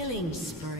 Killing spree.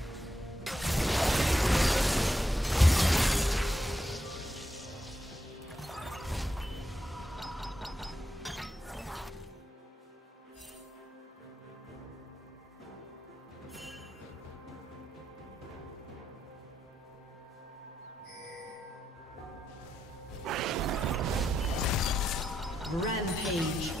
Rampage.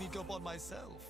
sneak up on myself.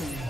slain.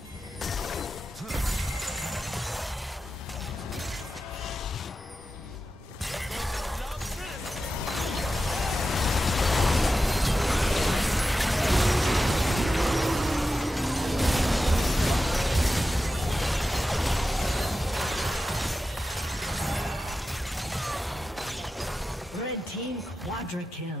Quadra kill.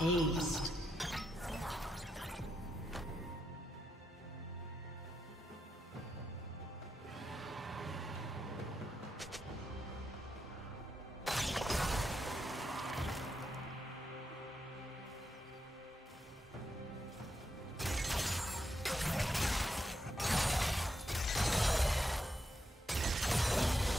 Aced.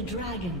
The dragon.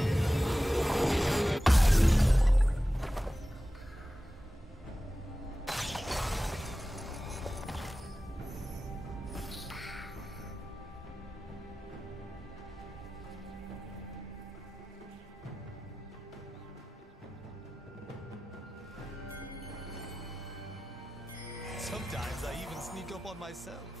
Sometimes I even sneak up on myself.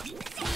I